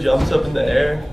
jumps up in the air,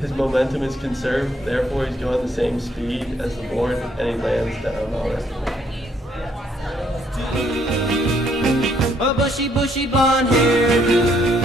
his momentum is conserved, therefore he's going the same speed as the board, and he lands down on it. A bushy, bushy blonde hairdo,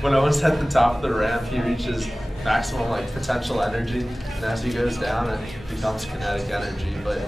When Owen's at the top of the ramp, he reaches maximum like potential energy, and as he goes down, it becomes kinetic energy. But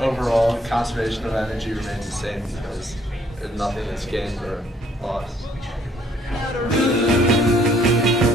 overall, conservation of energy remains the same because nothing is gained or lost.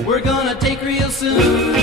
We're gonna take real soon.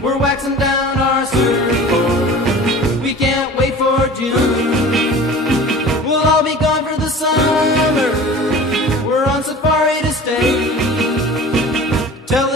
We're waxing down our surfboard.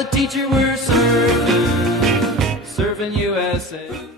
The teacher we're surfing, surfing USA.